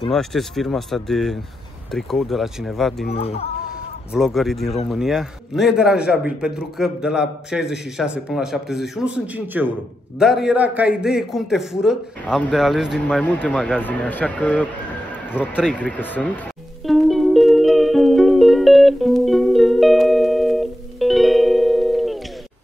Cunoașteți firma asta de tricou de la cineva din uh, vlogării din România? Nu e deranjabil pentru că de la 66 până la 71 sunt 5 euro. Dar era ca idee cum te fură. Am de ales din mai multe magazine, așa că vreo 3 cred că sunt.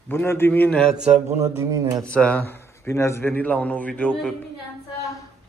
Bună dimineața, bună dimineața! Bine ați venit la un nou video pe,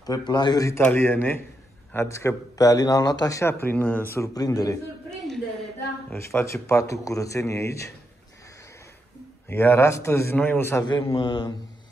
pe plaiuri italiene. Adică pe Alina am luat așa, prin uh, surprindere. Prin surprindere, da. Își face patul curățenie aici. Iar astăzi noi o să avem uh,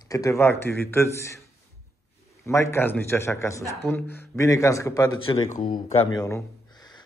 câteva activități mai casnice, așa ca să da. spun. Bine că am scăpat de cele cu camionul.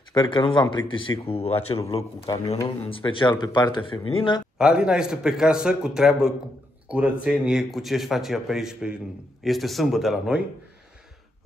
Sper că nu v-am plictisit cu acel vlog cu camionul, în special pe partea feminină. Alina este pe casă cu treabă, cu curățenie, cu ce își face ea pe aici. Pe... Este sâmbătă la noi.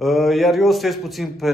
Uh, iar eu o să ies puțin pe...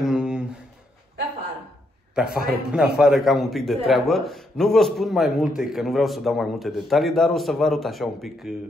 Pe afară. Pe afară, până afară, că am un pic de treabă. Nu vă spun mai multe, că nu vreau să dau mai multe detalii, dar o să vă arăt așa un pic uh,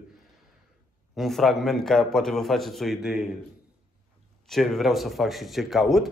un fragment ca poate vă faceți o idee ce vreau să fac și ce caut.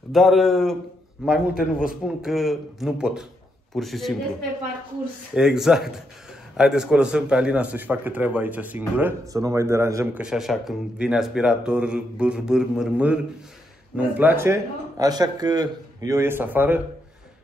Dar uh, mai multe nu vă spun că nu pot, pur și simplu. pe parcurs. Exact. Haideți că o lăsăm pe Alina să-și facă treaba aici singură, să nu mai deranjăm, că și așa când vine aspirator, bâr, bâr, mâr, mâr, nu-mi place. Așa că eu ies afară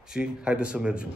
și haideți să mergem.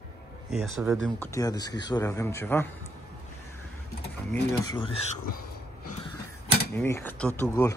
Ia să vedem cutia de scrisori, avem ceva. Familia Florescu. Nimic, totul gol.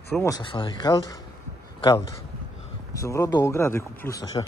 Frumos afară, e cald? Cald. Sunt vreo 2 grade cu plus, așa.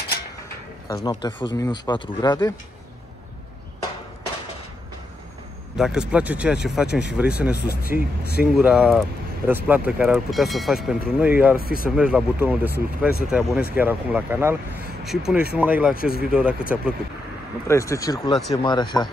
Azi noaptea a fost minus 4 grade. Dacă îți place ceea ce facem și vrei să ne susții, singura răsplată care ar putea să o faci pentru noi ar fi să mergi la butonul de subscribe, să te abonezi chiar acum la canal și pune și un like la acest video dacă ți-a plăcut. Nu prea este circulație mare așa,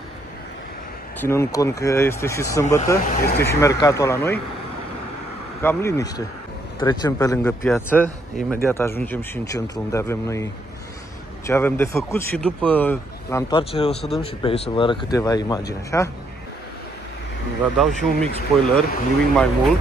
ținând cont că este și sâmbătă, este și mercatul la noi, cam liniște. Trecem pe lângă piață, imediat ajungem și în centru unde avem noi ce avem de făcut și după la întoarcere o să dăm și pe ei să vă arăt câteva imagini, așa? Vă dau și un mic spoiler, nimic mai mult.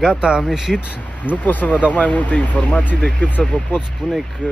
Gata, am ieșit. Nu pot să vă dau mai multe informații decât să vă pot spune că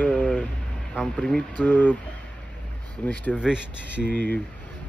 am primit uh, niște vești și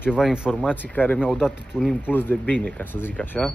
ceva informații care mi-au dat un impuls de bine, ca să zic așa.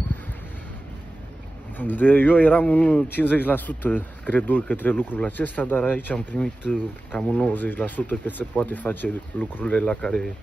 De, eu eram un 50% credul către lucrul acesta, dar aici am primit uh, cam un 90% că se poate face lucrurile la care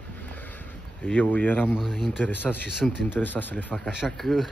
eu eram interesat și sunt interesat să le fac, așa că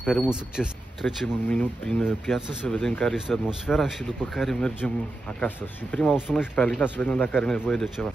sperăm un succes. Trecem un minut prin piață să vedem care este atmosfera și după care mergem acasă. Și prima o sună și pe Alina să vedem dacă are nevoie de ceva.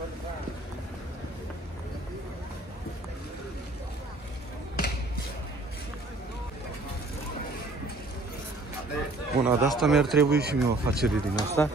Bună, de asta mi-ar trebui și mie o afacere din asta.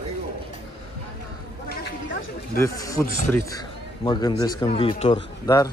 De food street mă gândesc în viitor, dar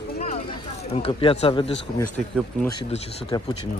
încă piața vedeți cum este, că nu știi de ce să te apuci în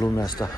lumea asta.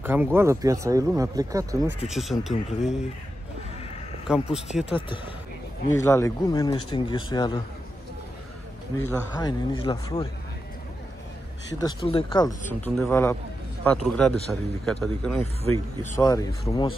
Cam goală piața, e lumea plecată, nu știu ce se întâmplă, e cam pustietate. Nici la legume nu este înghesuială, nici la haine, nici la flori. Și destul de cald, sunt undeva la 4 grade s-a ridicat, adică nu e frig, e soare, e frumos.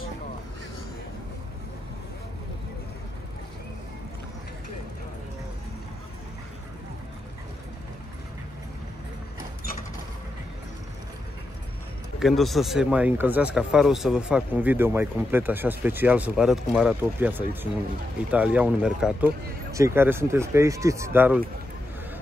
Când o să se mai încălzească afară, o să vă fac un video mai complet, așa special, să vă arăt cum arată o piață aici în Italia, un mercato. Cei care sunteți pe aici știți, dar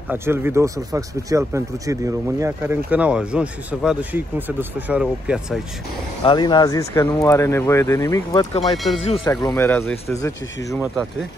acel video o să-l fac special pentru cei din România care încă n-au ajuns și să vadă și cum se desfășoară o piață aici. Alina a zis că nu are nevoie de nimic, văd că mai târziu se aglomerează, este 10 și jumătate.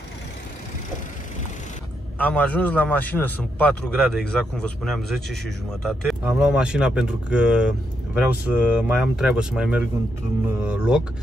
Am ajuns la mașină, sunt 4 grade, exact cum vă spuneam, 10 și jumătate. Am luat mașina pentru că vreau să mai am treabă să mai merg într-un uh, loc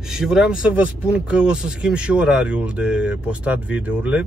și vreau să vă spun că o să schimb și orariul de postat videourile.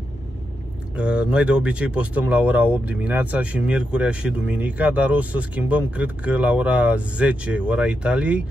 Uh, noi de obicei postăm la ora 8 dimineața și miercurea și duminica, dar o să schimbăm, cred că la ora 10, ora Italiei,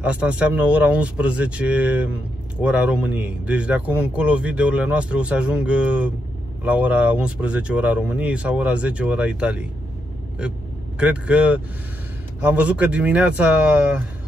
Asta înseamnă ora 11 ora României. Deci de acum încolo videourile noastre o să ajungă la ora 11 ora României sau ora 10 ora Italiei. Cred că am văzut că dimineața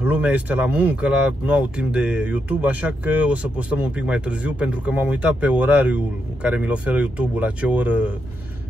lumea este la muncă, la, nu au timp de YouTube, așa că o să postăm un pic mai târziu pentru că m-am uitat pe orariul care mi-l oferă YouTube-ul, la ce oră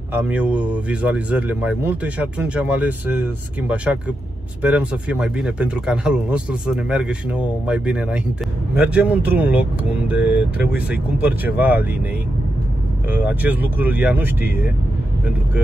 am eu vizualizările mai multe și atunci am ales să schimb așa că sperăm să fie mai bine pentru canalul nostru, să ne meargă și nouă mai bine înainte. Mergem într-un loc unde trebuie să-i cumpăr ceva Alinei. Uh, acest lucru ea nu știe, pentru că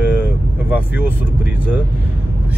va fi o surpriză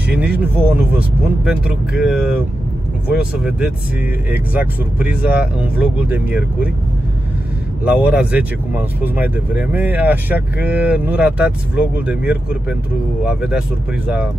și nici vouă nu vă spun, pentru că voi o să vedeți exact surpriza în vlogul de miercuri la ora 10, cum am spus mai devreme, așa că nu ratați vlogul de miercuri pentru a vedea surpriza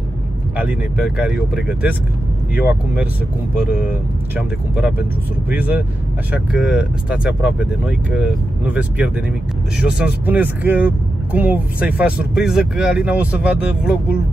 Alinei pe care eu o pregătesc. Eu acum merg să cumpăr uh, ce am de cumpărat pentru surpriză, așa că stați aproape de noi că nu veți pierde nimic. Și o să-mi spuneți că cum o să-i faci surpriză, că Alina o să vadă vlogul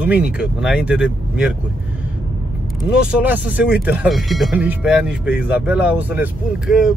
duminică, înainte de miercuri. Nu o să o las să se uite la video nici pe ea, nici pe Izabela, o să le spun că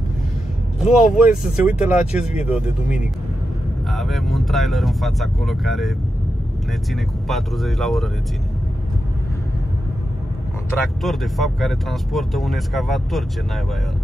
nu au voie să se uite la acest video de duminică. Avem un trailer în fața acolo care ne ține cu 40 la oră ne ține. Un tractor, de fapt, care transportă un escavator, ce naiba el.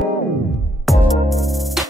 Am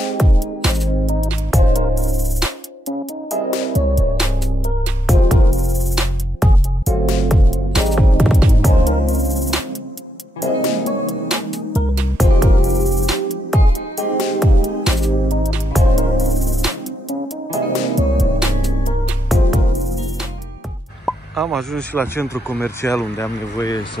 ajuns și la centru comercial unde am nevoie să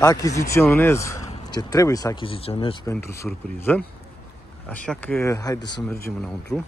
achiziționez ce trebuie să achiziționez pentru surpriză. Așa că haideți să mergem înăuntru.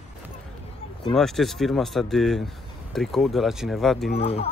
Cunoașteți firma asta de tricou de la cineva din uh,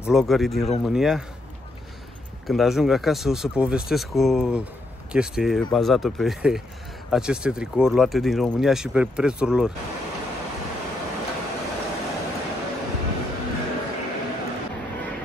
vlogării din România? Când ajung acasă o să povestesc o chestie bazată pe aceste tricouri luate din România și pe prețul lor.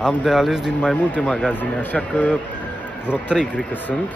Am de ales din mai multe magazine, așa că vreo trei cred că sunt.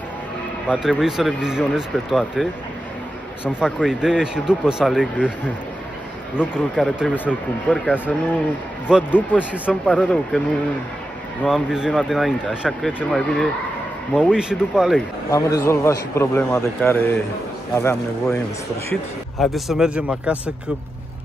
Va trebui să le vizionez pe toate, să-mi fac o idee și după să aleg lucrul care trebuie să-l cumpăr, ca să nu văd după și să-mi pară rău că nu, nu am vizionat dinainte. Așa că cel mai bine mă uit și după aleg. Am rezolvat și problema de care aveam nevoie în sfârșit. Haideți să mergem acasă că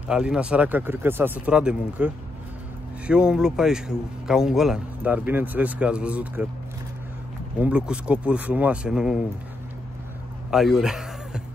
Alina săraca cred că s-a săturat de muncă și eu umblu pe aici ca un golan. Dar bineînțeles că ați văzut că umblu cu scopuri frumoase, nu aiure.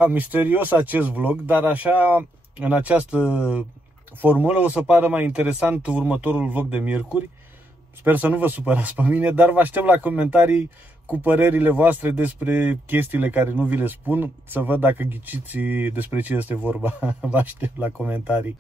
Misterios acest vlog, dar așa, în această formulă o să pară mai interesant următorul vlog de miercuri. Sper să nu vă supărați pe mine, dar vă aștept la comentarii cu părerile voastre despre chestiile care nu vi le spun, să văd dacă ghiciți despre ce este vorba. Vă aștept la comentarii.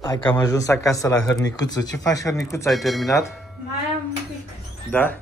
Hai că am ajuns acasă la hărnicuță. Ce faci, hărnicuță? Ai terminat? Mai am un pic. Da?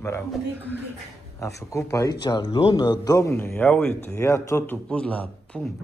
Bravo. Un pic, un pic. A făcut pe aici lună, domne. Ia uite, ia totul pus la punct.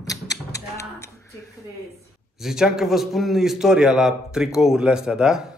Da, ce crezi? Ziceam că vă spun istoria la tricourile astea, da?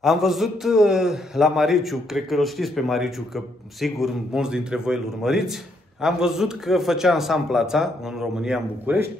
Am văzut uh, la Mariciu, cred că îl știți pe Mariciu, că sigur mulți dintre voi îl urmăriți. Am văzut că făcea în San Plața, în România, în București,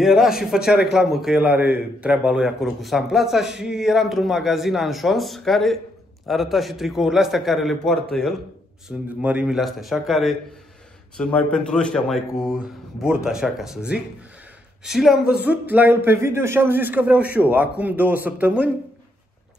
era și făcea reclamă că el are treaba lui acolo cu San Plața și era într-un magazin Anșons care arăta și tricourile astea care le poartă el. Sunt mărimile astea așa, care sunt mai pentru ăștia mai cu burtă, așa ca să zic. Și le-am văzut la el pe video și am zis că vreau și eu. Acum două săptămâni,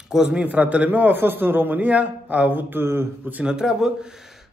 Cosmin, fratele meu, a fost în România, a avut uh, puțină treabă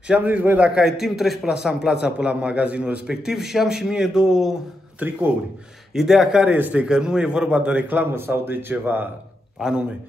și am zis, băi, dacă ai timp, treci pe la San Plața, pe la magazinul respectiv și am și mie două tricouri. Ideea care este că nu e vorba de reclamă sau de ceva anume.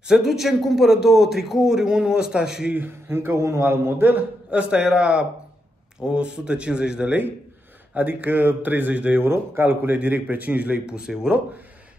Se duce, îmi cumpără două tricouri, unul ăsta și încă unul alt model. Ăsta era 150 de lei, adică 30 de euro, calcule direct pe 5 lei pus euro.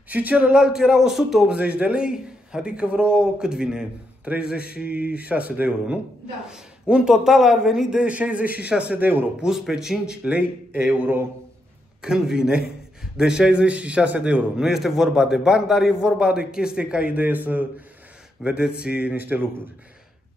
Și celălalt era 180 de lei, adică vreo, cât vine? 36 de euro, nu? Da. Un total ar veni de 66 de euro, pus pe 5 lei euro când vine. de 66 de euro. Nu este vorba de bani, dar e vorba de chestie ca idee să vedeți niște lucruri.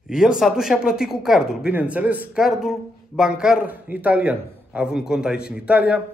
El s-a dus și a plătit cu cardul. Bineînțeles, cardul bancar italian. Având cont aici în Italia.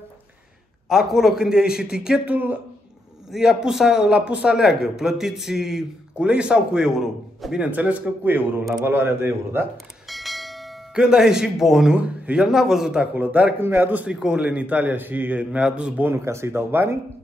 Acolo când i-a ieșit tichetul, i-a pus, l-a pus să aleagă. Plătiți cu lei sau cu euro? Bineînțeles că cu euro, la valoarea de euro, da? Când a ieșit bonul, el n-a văzut acolo, dar când mi-a adus tricourile în Italia și mi-a adus bonul ca să-i dau banii,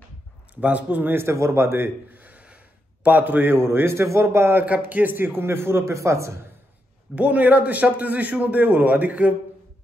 v-am spus, nu este vorba de 4 euro, este vorba ca chestie cum ne fură pe față. Bonul era de 71 de euro, adică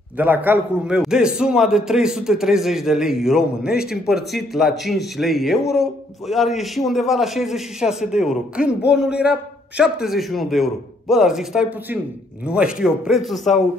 de la calculul meu, de suma de 330 de lei românești împărțit la 5 lei euro, ar ieși undeva la 66 de euro. Când bonul era 71 de euro. Bă, dar zic, stai puțin, nu mai știu eu prețul sau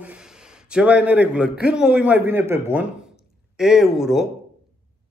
ceva e neregulă. Când mă uit mai bine pe bon, euro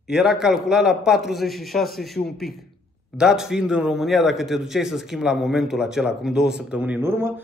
era calculat la 46 și un pic. Dat fiind în România, dacă te duceai să schimbi la momentul acela, acum două săptămâni în urmă,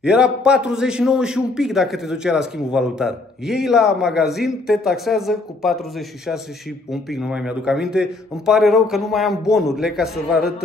era 49 și un pic dacă te duceai la schimbul valutar. Ei la magazin te taxează cu 46 și un pic, nu mai mi-aduc aminte. Îmi pare rău că nu mai am bonurile ca să vă arăt,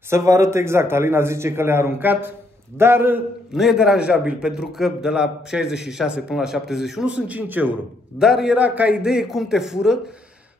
să vă arăt exact. Alina zice că le-a aruncat, dar nu e deranjabil pentru că de la 66 până la 71 sunt 5 euro. Dar era ca idee cum te fură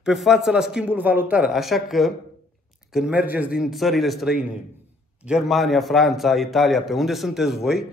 pe față la schimbul valutar. Așa că când mergeți din țările străine, Germania, Franța, Italia, pe unde sunteți voi,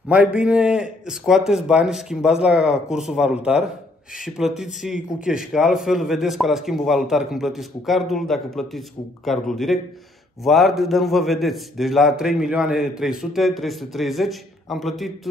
mai bine scoateți bani, schimbați la cursul valutar și plătiți cu cash, că altfel vedeți că la schimbul valutar când plătiți cu cardul, dacă plătiți cu cardul direct, vă arde, dar nu vă vedeți. Deci la 3 milioane 300, 330 am plătit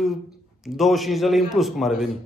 25 uh, de lei în plus, cum ar veni.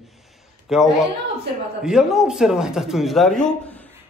Că au... Dar el nu a observat atunci. El nu a observat atunci, dar eu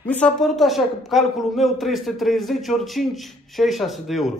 mi s-a părut așa că calculul meu 330 ori 5, 66 de euro.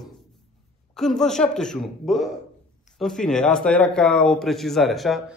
Când văd 71. Bă, în fine, asta era ca o precizare, așa,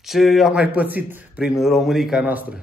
ce am mai pățit prin Românica noastră.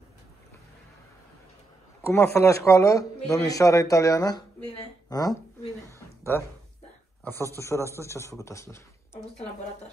Cum a fost la școală, Bine. domnișoara italiană? Bine. A? Bine. Da? Da. A fost ușor astăzi? Ce ați făcut astăzi? Am fost în laborator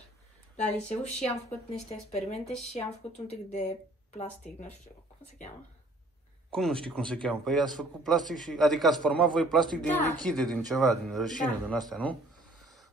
la liceu și am făcut niște experimente și am făcut un pic de plastic, nu știu cum se cheamă. Cum nu știi cum se cheamă? Păi ați făcut plastic și... Adică ați format voi plastic din da. lichide, din ceva, din rășine, da. din astea, nu?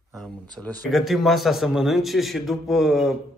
Am înțeles. Gătim masa să mănânce și după,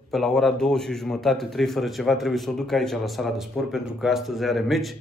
pe la ora două și jumătate, trei fără ceva, trebuie să o duc aici la sala de sport pentru că astăzi are meci.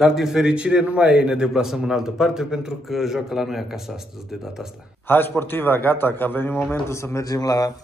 Dar din fericire nu mai ne deplasăm în altă parte pentru că joacă la noi acasă astăzi de data asta. Hai sportiva, gata, că a venit momentul să mergem la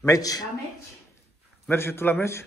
meci. La meci? Mergi și tu la meci?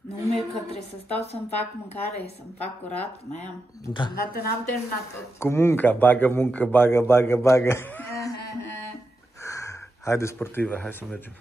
Nu merg că trebuie să stau să-mi fac mâncare, să-mi fac curat, mai am. Da. Dată n-am terminat tot. Cu munca, bagă muncă, bagă, bagă, bagă. Haide sportivă, hai să mergem.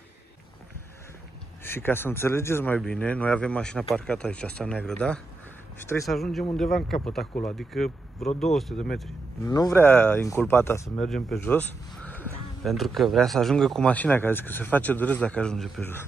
Și ca să înțelegeți mai bine, noi avem mașina parcată aici, asta neagră, da? Și trebuie să ajungem undeva în capăt acolo, adică vreo 200 de metri. Nu vrea inculpata să mergem pe jos, pentru că vrea să ajungă cu mașina, care zice că se face de râs dacă ajunge pe jos.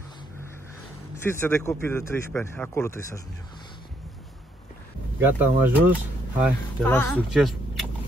Fițe de copii de 13 ani. Acolo trebuie să ajungem. Gata, am ajuns. Hai, te pa. las succes.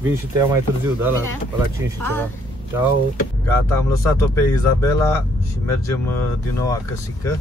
Vin și te iau mai târziu, da? La, la 5 și pa. ceva. Ciao. Gata, am lăsat-o pe Izabela și mergem uh, din nou acăsică.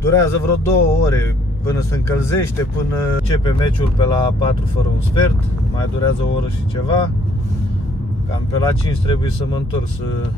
Durează vreo două ore până se încălzește, până începe meciul pe la 4 fără un sfert. Mai durează o oră și ceva. Cam pe la 5 trebuie să mă întorc să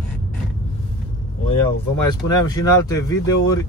o iau. Vă mai spuneam și în alte videouri,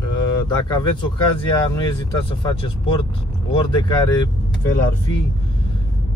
uh, dacă aveți ocazia, nu ezitați să faceți sport, ori de care fel ar fi,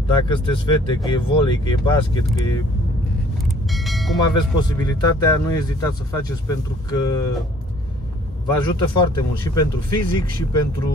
dacă sunteți fete, că e volei, că e basket, că e... Cum aveți posibilitatea, nu ezitați să faceți pentru că vă ajută foarte mult și pentru fizic și pentru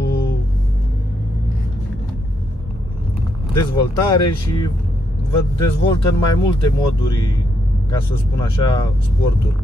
dezvoltare și vă dezvoltă în mai multe moduri, ca să spun așa, sportul.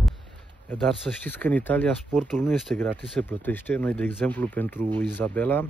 Dar să știți că în Italia sportul nu este gratis, se plătește. Noi, de exemplu, pentru Izabela,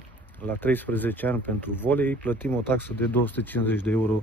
la 13 ani pentru volei, plătim o taxă de 250 de euro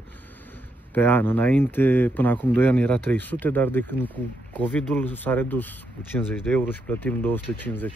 pe an. Înainte, până acum 2 ani, era 300, dar de când cu COVID-ul s-a redus cu 50 de euro și plătim 250.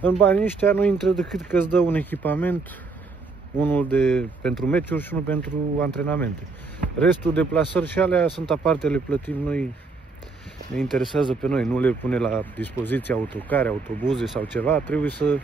În banii ăștia nu intră decât că îți dă un echipament, unul de, pentru meciuri și unul pentru antrenamente. Restul de plasări și alea sunt aparte, le plătim noi ne interesează pe noi, nu le pune la dispoziție autocare, autobuze sau ceva, trebuie să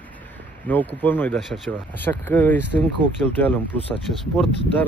ne ocupăm noi de așa ceva. Așa că este încă o cheltuială în plus acest sport, dar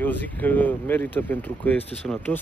eu zic că merită pentru că este sănătos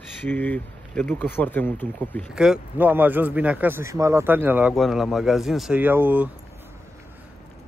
și educă foarte mult un copil. Că nu am ajuns bine acasă și m-a luat Alina la goană la magazin să iau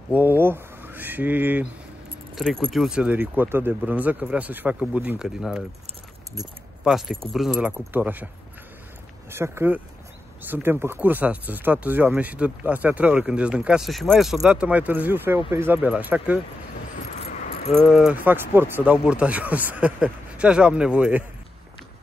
ouă și trei cutiuțe de ricotă de brânză, că vrea să-și facă budincă din ale de paste cu brânză de la cuptor, așa. Așa că suntem pe curs astăzi, toată ziua. Am ieșit astea trei ore când ies din casă și mai ies o dată mai târziu să iau pe Izabela. Așa că uh, fac sport, să dau burta jos. și așa am nevoie.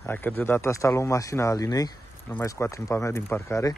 Hai că de data asta luăm mașina Alinei. Nu mai scoatem pe mea din parcare.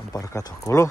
Am parcat acolo.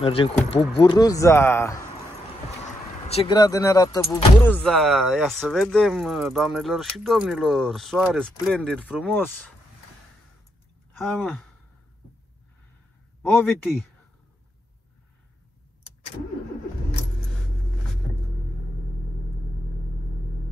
Mergem cu buburuza. Ce grade ne arată buburuza? Ia să vedem, doamnelor și domnilor. Soare splendid, frumos. Hai mă. O, Viti.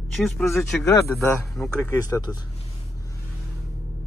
Cincisprezece grade, da, nu cred că este atât.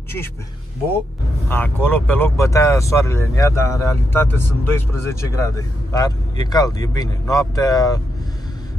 15. Bo. Acolo pe loc bătea soarele în ea, dar în realitate sunt 12 grade. Dar e cald, e bine. Noaptea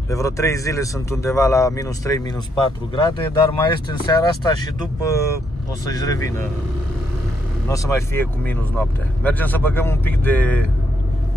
de vreo 3 zile sunt undeva la minus 3, minus 4 grade, dar mai este în seara asta și după o să-și revină. Nu o să mai fie cu minus noaptea. Mergem să băgăm un pic de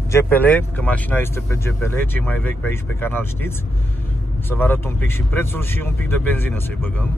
GPL, că mașina este pe GPL, cei mai vechi pe aici pe canal știți. Să vă arăt un pic și prețul și un pic de benzină să-i băgăm.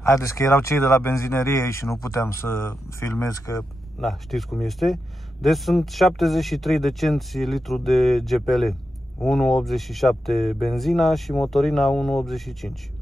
Haideți că erau cei de la benzinerie și nu puteam să filmez că, da, știți cum este. Deci sunt 73 de cenți litru de GPL. 1,87 benzina și motorina 1,85.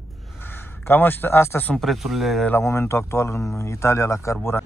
Cam astea, astea sunt prețurile la momentul actual în Italia la carburant.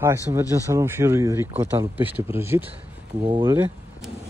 Hai să mergem să luăm și ricota lui pește prăjit cu ouăle.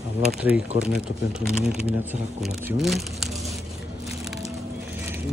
Am luat 3 corneto pentru mine dimineața la colațiune. Și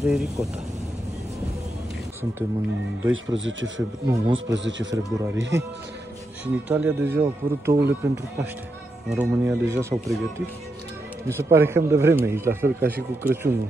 3 ricota. Suntem în 12 februarie, nu, 11 februarie și în Italia deja au apărut ouăle pentru Paște. În România deja s-au pregătit. Mi se pare cam de vreme aici, la fel ca și cu Crăciunul.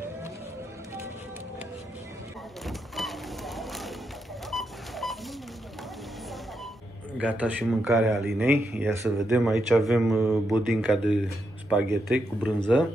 Gata și mâncarea Alinei. Ia să vedem, aici avem uh, budinca de spaghete cu brânză,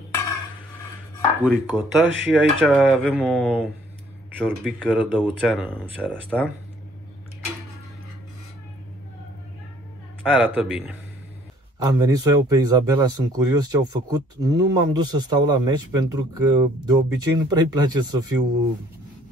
cu ricota și aici avem o ciorbică rădăuțeană în seara asta. Arată bine. Am venit să o iau pe Izabela, sunt curios ce au făcut. Nu m-am dus să stau la meci pentru că de obicei nu prea îi place să fiu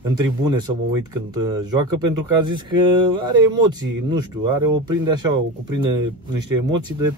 în tribune să mă uit când uh, joacă pentru că a zis că are emoții, nu știu, are o prinde așa, o cuprinde niște emoții de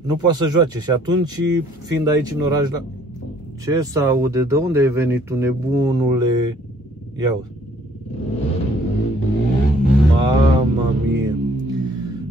nu poate să joace și atunci fiind aici în oraș la... Ce să aude? De unde ai venit tu nebunule? Ia Mama mie.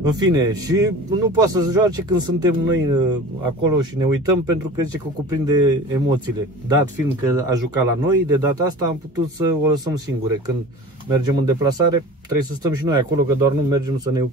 În fine, și nu poate să joace când suntem noi uh, acolo și ne uităm pentru că zice că cuprinde emoțiile. Dat fiind că a jucat la noi, de data asta am putut să o lăsăm singure. Când mergem în deplasare, trebuie să stăm și noi acolo, că doar nu mergem să ne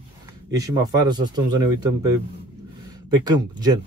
ieșim afară, să stăm să ne uităm pe, pe câmp, gen.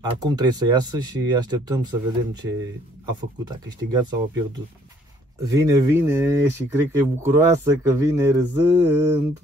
Acum trebuie să iasă și așteptăm să vedem ce a făcut, a câștigat sau a pierdut. Vine, vine și cred că e bucuroasă că vine râzând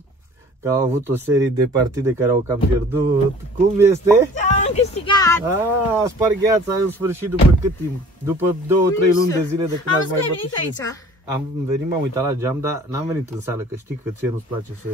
că au avut o serie de partide care au cam pierdut. Cum este? Am câștigat! Ah, spar gheața în sfârșit după cât timp? După două, trei luni de zile de când Am ați mai bătut venit aici. Am venit, m-am uitat la geam, dar n-am venit în sală, că știi că ție nu-ți place să,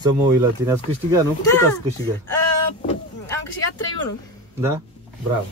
să mă uit la tine. Ați câștigat, nu? Cu cât ați câștigat? Uh, am câștigat 3-1. Da? Bravo!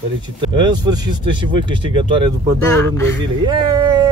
Felicitări! În sfârșit sunteți și voi câștigătoare după două Da. luni de zile. Yeee!